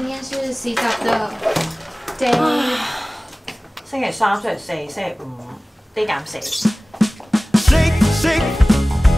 今天是 C 早的 day，星期三、星期四、星期五低减四。 Shake, shake,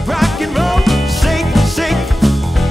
rock and roll. Shake, shake,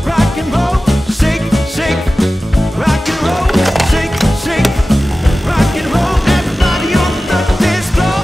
rock and roll. Shake, shake, rock and roll. Shake, shake, rock and roll. Everybody on the dance floor.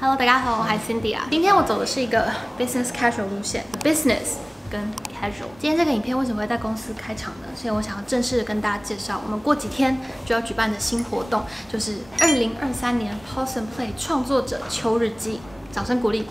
Hello，大家好，我还 Cindy 啊。今天我走的是一个 business casual 路线，business 跟 casual。今天这个影片为什么会在公司开场呢？所以我想要正式的跟大家介绍，我们过几天就要举办的新活动，就是二零二三年 poson Play 创作者秋日记。掌声鼓励。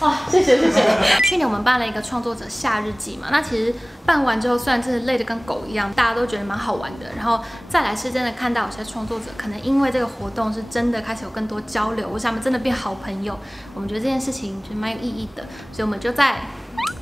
哦，谢谢谢谢。去年我们办了一个创作者夏日记嘛，那其实办完之后，虽然真的累得跟狗一样，大家都觉得蛮好玩的。然后再来是真的看到有些创作者可能因为这个活动是真的开始有更多交流，我想们真的变好朋友。我们觉得这件事情就蛮有意义的，所以我们就在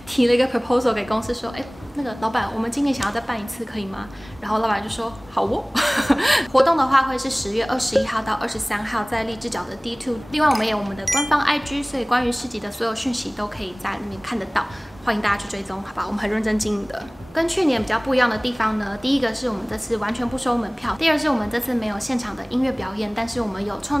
提了一个 proposal 给公司说，哎，那个老板，我们今年想要再办一次，可以吗？然后老板就说好哦。活动的话会是十月二十一号到二十三号在荔枝角的 D Two，另外我们有我们的官方 IG，所以关于市集的所有讯息都可以在里面看得到。欢迎大家去追踪，好吧？我们很认真经营的。跟去年比较不一样的地方呢，第一个是我们这次完全不收门票，第二是我们这次没有现场的音乐表演，但是我们有创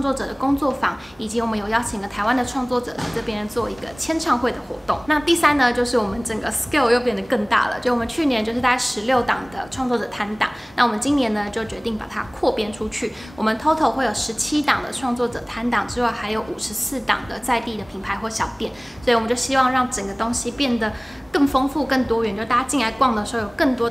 作者的工作坊，以及我们有邀请了台湾的创作者来这边做一个签唱会的活动。那第三呢，就是我们整个 scale 又变得更大了，就我们去年就是大概十六档的创作者摊档，那我们今年呢就决定把它扩编出去，我们 total 会有十七档的创作者摊档之外，还有五十四档的在地的品牌或小店，所以我们就希望让整个东西变得。更丰富、更多元，就大家进来逛的时候有更多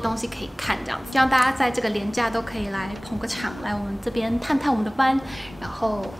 东西可以看，这样子，希望大家在这个廉价都可以来捧个场，来我们这边探探我们的班，然后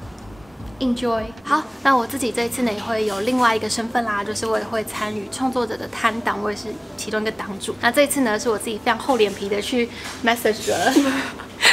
enjoy。好，那我自己这一次呢也会有另外一个身份啦，就是我也会参与创作者的摊档，我也是其中一个档主。那这一次呢是我自己非常厚脸皮的去 message。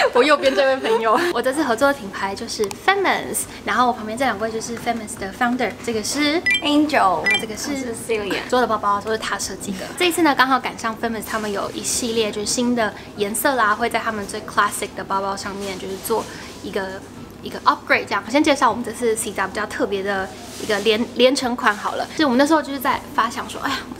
我右边这位朋友，我这次合作的品牌就是 Famous，然后我旁边这两位就是 Famous 的 founder，这个是 Angel，然后这个是 Celia，所有的包包都是他设计的。这一次呢，刚好赶上 Famous 他们有一系列就是新的颜色啦，会在他们最 classic 的包包上面就是做一个一个 upgrade 这样。我先介绍我们这次 C 家比较特别的一个连连成款好了。就我们那时候就是在发想说，哎呀，我们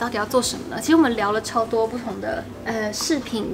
到底要做什么呢？其实我们聊了超多不同的呃饰品。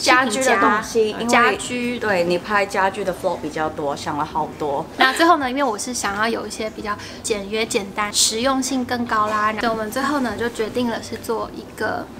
家居的东西，家居对你拍家居的 flow 比较多，想了好多。那最后呢，因为我是想要有一些比较简约、简单、实用性更高啦，所以我们最后呢就决定了是做一个就是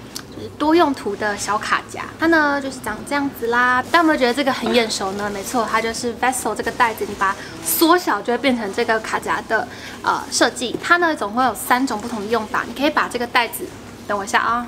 多用途的小卡夹。它呢就是长这样子啦。大家有没有觉得这个很眼熟呢？没错，它就是 Vessel 这个袋子，你把它缩小就会变成这个卡夹的呃设计。它呢总共有三种不同的用法，你可以把这个袋子，等我一下啊。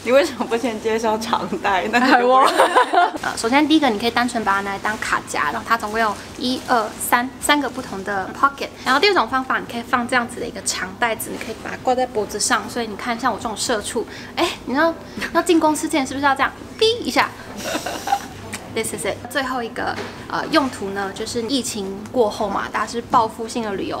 你为什么不先介绍长袋呢？我 呃，首先第一个，你可以单纯把它拿来当卡夹，然后它总共有一二三三个不同的 pocket。然后第二种方法，你可以放这样子的一个长袋子，你可以把它挂在脖子上。所以你看，像我这种社畜，哎，你知道要进公司之前是不是要这样逼一下？This is it。最后一个呃用途呢，就是疫情过后嘛，大家是报复性的旅游。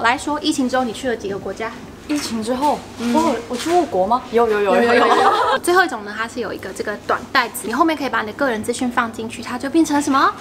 来说，疫情之后你去了几个国家？疫情之后，我我去过国吗？有有有有有有。最后一种呢，它是有一个这个短袋子，你后面可以把你的个人资讯放进去，它就变成什么？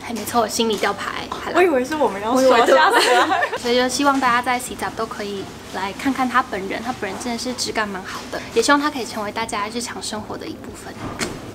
还没错，心理吊牌。我以为是我们要说，吓死了。所以就希望大家在洗澡都可以来看看他本人，他本人真的是质感蛮好的，也希望他可以成为大家日常生活的一部分。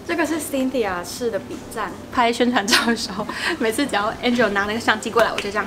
这个是 Cynthia 式的笔站，拍宣传照的时候，每次只要 Angel 拿那个相机过来，我就这样。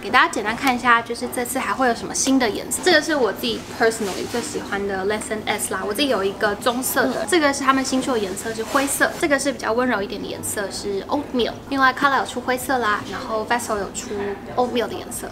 给大家简单看一下，就是这次还会有什么新的颜色。这个是我自己 personally 最喜欢的 Lesson S 啦，我自己有一个棕色的，这个是他们新出的颜色是灰色，这个是比较温柔一点的颜色是 Oatmeal。另外 Color 有出灰色啦，然后 Vessel 有出 Oatmeal 的颜色，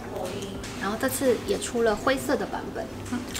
然后这次也出了灰色的版本。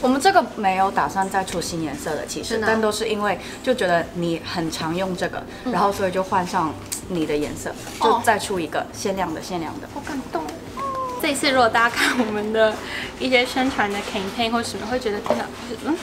我们这个没有打算再出新颜色的，其实，但都是因为就觉得你很常用这个，然后所以就换上你的颜色，就再出一个限量的，限量的。这一次如果大家看我们的一些宣传的 campaign 或者什么，会觉得天哪，嗯，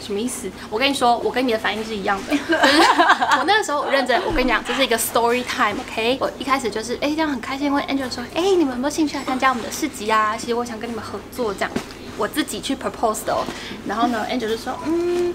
什么意思？我跟你说，我跟你的反应是一样的。我那个时候我认真，我跟你讲，这是一个 story time，OK？我一开始就是哎这样很开心，问 Angel 说，哎你们有没有兴趣来参加我们的市集啊？其实我想跟你们合作这样，我自己去 propose 的哦。然后呢，Angel 就说，嗯。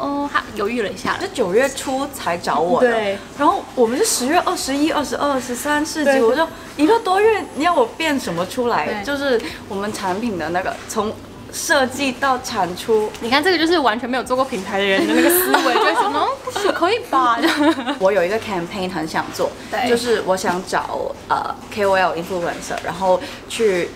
哦，他犹豫了一下，是九月初才找我的。对，然后我们是十月二十一、二十二、十三四级，我就一个多月，你要我变什么出来？就是我们产品的那个从设计到产出。你看这个就是完全没有做过品牌的人的那个思维，就是说，嗯，不是可以吧？我有一个 campaign 很想做，对就是我想找呃 KOL influencer，然后去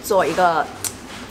做一个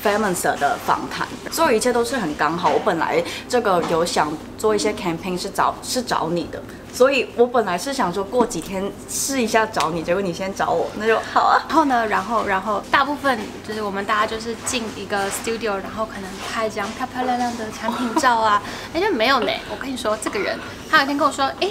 influencer 的访谈，所有一切都是很刚好。我本来这个有想做一些 campaign 是找是找你的，所以我本来是想说过几天试一下找你，结果你先找我，那就好啊。然后呢，然后然后大部分就是我们大家就是进一个 studio，然后可能拍一张漂漂亮亮的产品照啊。哎，就没有呢。我跟你说，这个人他有一天跟我说，哎。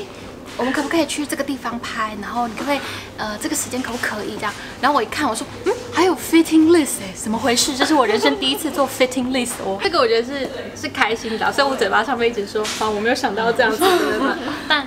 我们可不可以去这个地方拍？然后你可不可以，呃，这个时间可不可以这样？然后我一看，我说，嗯，还有 fitting list 哎，怎么回事？这是我人生第一次做 fitting list 哦，这个我觉得是是开心的，所以我嘴巴上面一直说，啊，我没有想到这样子，但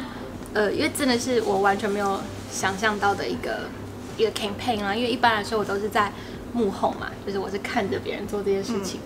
呃，因为真的是我完全没有想象到的一个一个 campaign 啊，因为一般来说我都是在幕后嘛，就是我是看着别人做这些事情，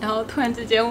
然后突然之间，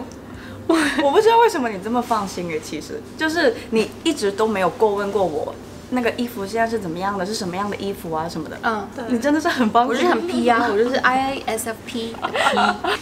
我不知道为什么你这么放心诶，其实就是你一直都没有过问过我。那个衣服现在是怎么样的？是什么样的衣服啊什么的？嗯，你真的是很帮，我就是很 P 啊，我就是 I S F P P。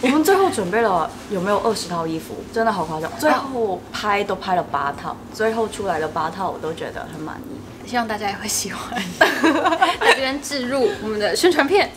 我们最后准备了有没有二十套衣服？真的好夸张，最后拍都拍了八套，最后出来的八套我都觉得很满意。希望大家也会喜欢。在这边置入我们的宣传片。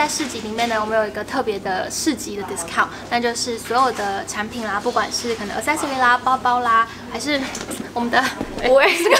在市集里面呢，我们有一个特别的市集的 discount，那就是所有的产品啦，不管是可能 accessory 啦、包包啦，还是 我们的，我也是个，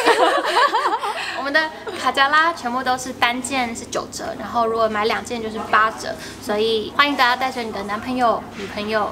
我们的卡加拉，全部都是单件是九折，然后如果买两件就是八折，所以欢迎大家带着你的男朋友、女朋友、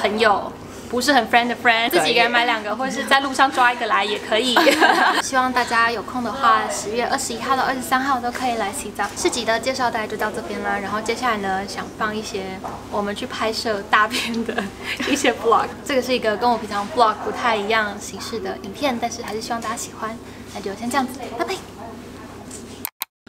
朋友。不是很 friend 的 friend，自己一个人买两个，或者是在路上抓一个来也可以。希望大家有空的话，十月二十一号到二十三号都可以来洗澡。市集的介绍大概就到这边啦，然后接下来呢，想放一些我们去拍摄大片的一些 vlog。这个是一个跟我平常 vlog 不太一样形式的影片，但是还是希望大家喜欢。那就先这样子，拜拜。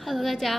Hello 大家，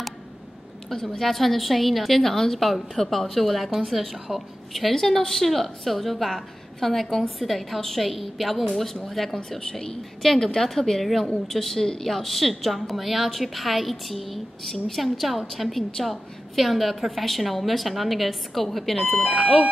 为什么现在穿着睡衣呢？今天早上是暴雨特报，所以我来公司的时候全身都湿了，所以我就把放在公司的一套睡衣。不要问我为什么会在公司有睡衣。今天有个比较特别的任务，就是要试妆，我们要去拍一集形象照、产品照，非常的 professional。我没有想到那个 scope 会变得这么大哦。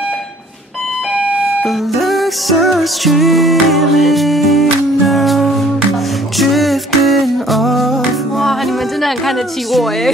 看得起我哎！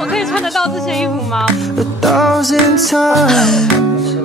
我可以穿得到这些衣服吗？a thousand times.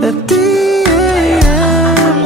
At the end,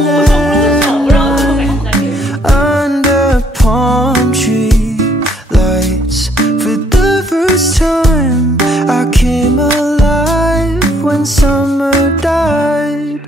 under palm tree lights, for the first time, I came alive when summer died.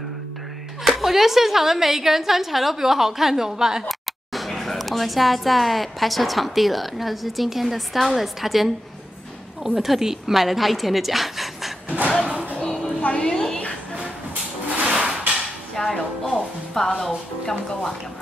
我觉得现场的每一个人穿起来都比我好看，怎么办？我们现在在拍摄场地了，然后是今天的 stylist，他今天我们特地买了他一天的假。加油哦！化到咁高啊，咁啱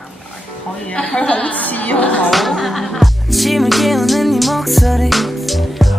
可以啊，佢好似好好。 아침을 깨우는 네 목소리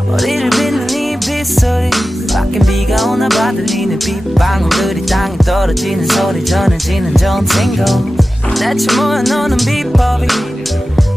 머리를 빗는 네 빗소리 밖엔 비가 오나 봐 들리는 빗방울들이 땅에 떨어지는 소리 전해지는 전생고 대체 뭐야 너는 비법이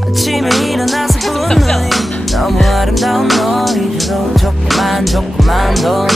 아침에 일어나서 본 너희 너무 아름다운 너희로 조금만 조금만 더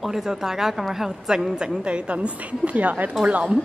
我哋就大家咁样喺度静静地等 Cynthia 喺度谂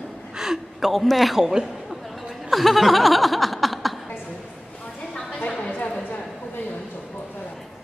讲咩好咧。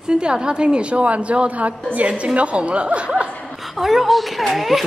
Cynthia，她听你说完之后，她眼睛都红了。 Are you okay？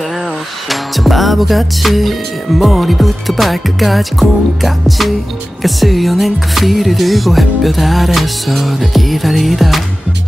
저 바보같이 머리부터 발끝까지 콩깍지 가스연한 커피를 들고 햇볕 아래서 널 기다리다.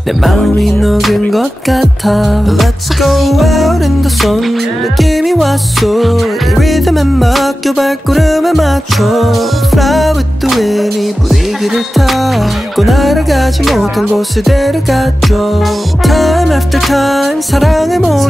내 마음이 녹은 것 같아. Let's go out in the sun. 느낌이 왔어. 이 리듬에 맡겨 발걸음에 맞춰. Fly with the wind 이 분위기를 타고 날아가지 못한 곳을 데려가줘. Time after time 사랑을 몰라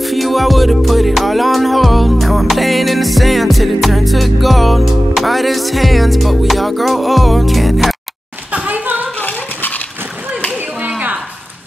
for you I would've put it all on hold. Now I'm playing in the sand till it turned to gold. Might as hands, but we all grow old. Can't have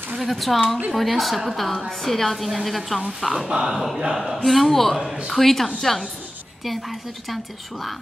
我这个妆，我有点舍不得卸掉今天这个妆法。原来我可以长这样子。今天拍摄就这样结束啦。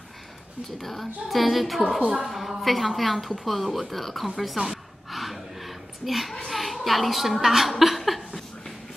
我觉得真的是突破，非常非常突破了我的 comfort zone。今天压力山大。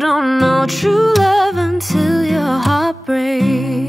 Don't know true love until your heart breaks.